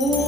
Uh!